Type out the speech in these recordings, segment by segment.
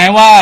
แม้ว่า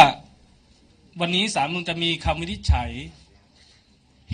วันนี้สารนุนจะมีคำวินิจฉัย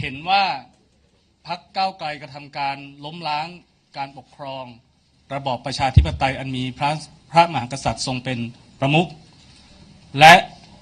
เห็นว่าพักเก้าวไกลกระทำการล้มล้างการปกครอง ระบอบประชาธิปไตยอันมีพระพระมหากษัตริย์ทรงเป็นประมุขและ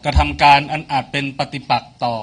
กระทำการอันอาจเป็นปฏิปักษ์ต่อ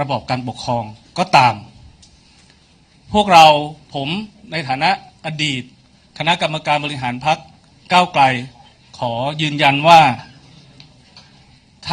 ระบอบการปกครองก็ตาม พวกเราผมในฐานะอดีต คณะกรรมการบริหารพักก้าวไกล ขอยืนยันว่า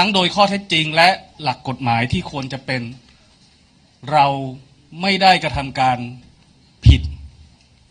ทั้งโดยข้อเท็จจริงและหลักกฎหมายที่ควรจะเป็น เราไม่ได้กระทำการผิด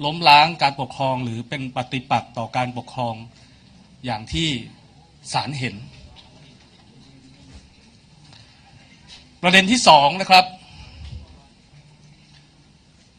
ล้มล้างการปกครองหรือเป็นปฏิปักษ์ต่อการปกครองอย่างที่ศาลเห็น ประเด็นที่สองนะครับ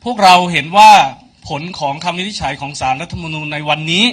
พวกเราเห็นว่าผลของคำวินิจฉัยของสารรัฐธรรมนูญในวันนี้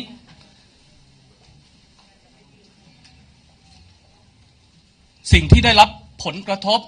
สิ่งที่ได้รับผลกระทบ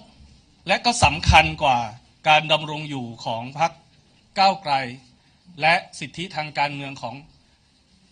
และก็สำคัญกว่าการดำรงอยู่ของพรรคก้าวไกล และสิทธิทางการเมืองของ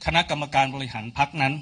คณะกรรมการบริหารพรรคนั้น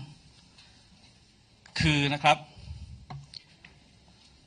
คือนะครับ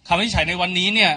คำวินิจฉัยในวันนี้เนี่ย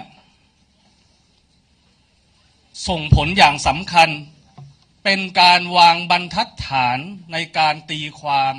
ส่งผลอย่างสำคัญเป็นการวางบรรทัดฐานในการตีความ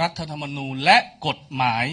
รัฐธรรมนูญและกฎหมาย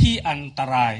ที่อันตราย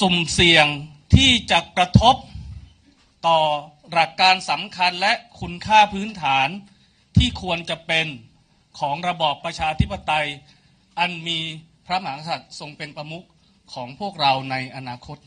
สุ่มเสี่ยงที่จะกระทบต่อหลักการสำคัญและคุณค่าพื้นฐานที่ควรจะเป็นของระบอบประชาธิปไตย อันมีพระมหากษัตริย์ทรงเป็นประมุขของพวกเราในอนาคต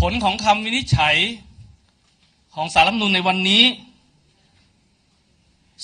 ผลของคำวินิจฉัยของสารรัฐมนูญในวันนี้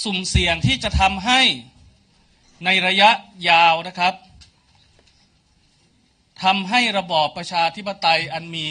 สุ่มเสี่ยงที่จะทำให้ในระยะยาวนะครับทำให้ระบอบประชาธิปไตยอันมี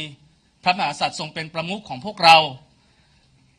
พระมหากษัตริย์ทรงเป็นประมุขของพวกเรา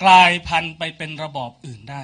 กลายพันธุ์ไปเป็นระบอบอื่นได้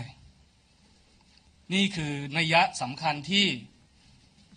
นี่คือนัยยะสำคัญที่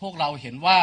พวกเราเห็นว่า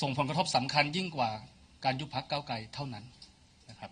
ส่งผลกระทบสำคัญยิ่งกว่าการยุบพักเก้าไกลเท่านั้นนะครับ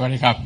สวัสดีครับ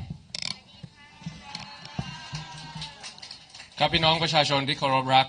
ครับพี่น้องประชาชนที่เคารพรัก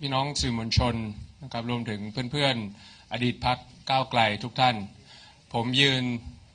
พี่น้องสื่อมวลชนนะครับรวมถึงเพื่อนๆ อดีตพักก้าวไกลทุกท่าน ผมยืน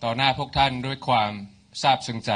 ต่อหน้าพวกท่านด้วยความซาบซึ้งใจ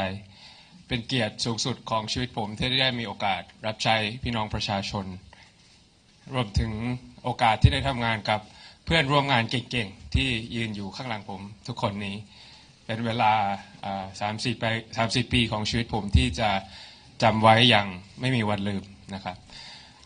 เป็นเกียรติสูงสุดของชีวิตผมที่ได้มีโอกาสรับใช้พี่น้องประชาชน รวมถึงโอกาสที่ได้ทำงานกับเพื่อนร่วมงานเก่งๆ ที่ยืนอยู่ข้างหลังผมทุกคนนี้ เป็นเวลาสามสี่ปีสามสิบปีของชีวิตผมที่จะจำไว้อย่างไม่มีวันลืมนะครับ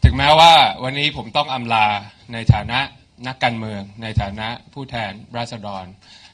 ถึงแม้ว่าวันนี้ผมต้องอำลาในฐานะนักการเมือง ในฐานะผู้แทนราษฎร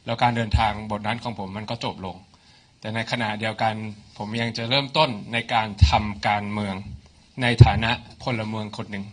แล้วการเดินทางบทนั้นของผมมันก็จบลง แต่ในขณะเดียวกันผมยังจะเริ่มต้นในการทำการเมืองในฐานะพลเมืองคนหนึ่ง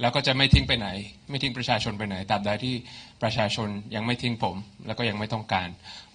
แล้วก็จะไม่ทิ้งไปไหน ไม่ทิ้งประชาชนไปไหนตราบใดที่ประชาชนยังไม่ทิ้งผม แล้วก็ยังไม่ต้องการ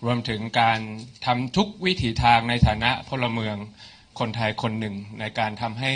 รวมถึงการทำทุกวิถีทางในฐานะพลเมืองคนไทยคนหนึ่งในการทำให้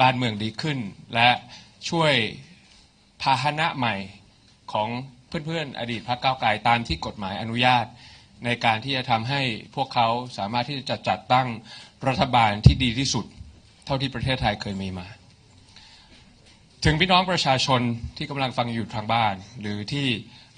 บ้านเมืองดีขึ้น และช่วยพาหนะใหม่ของเพื่อนๆอดีตพรรคก้าวไกลตามที่กฎหมายอนุญาต ในการที่จะทำให้พวกเขาสามารถที่จะจัดตั้งรัฐบาลที่ดีที่สุด เท่าที่ประเทศไทยเคยมีมา ถึงพี่น้องประชาชนที่กำลังฟังอยู่ทางบ้าน หรือที่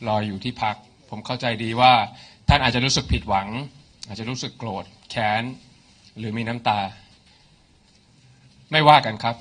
รออยู่ที่พัก ผมเข้าใจดีว่าท่านอาจจะรู้สึกผิดหวัง อาจจะรู้สึกโกรธแค้น หรือมีน้ำตา ไม่ว่ากันครับ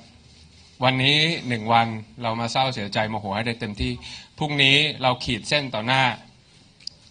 วันนี้หนึ่งวันเรามาเศร้าเสียใจโมโหให้ได้เต็มที่พรุ่งนี้เราขีดเส้นต่อหน้า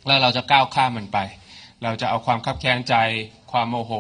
แล้วเราจะก้าวข้ามมันไป เราจะเอาความคับแค้นใจ ความโมโห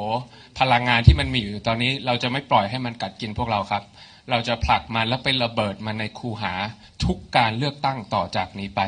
พลังงานที่มันมีอยู่ตอนนี้ เราจะไม่ปล่อยให้มันกัดกินพวกเราครับ เราจะผลักมันแล้วไประเบิดมันในคูหาทุกการเลือกตั้งต่อจากนี้ไป